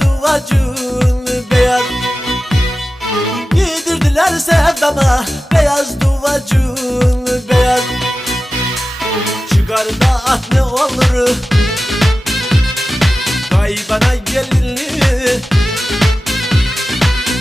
duvacın beyaz Giydirdiler sevdama beyaz duvacın beyaz. Çıkar da at ne olur. Vay bana gelinli.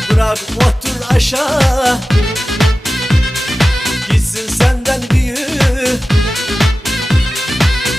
Bırak otur aşağı. Gitsin senden büyük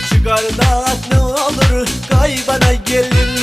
Çıkar da at ne olur. Kay bana gelinli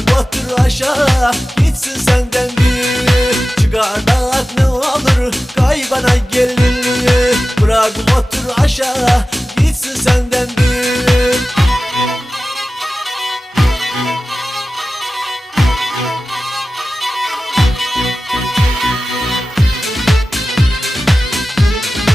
Battır aşağı gitsin senden bir. Çıkardan ne olur kaybana gelinliği. Bırak battır aşağı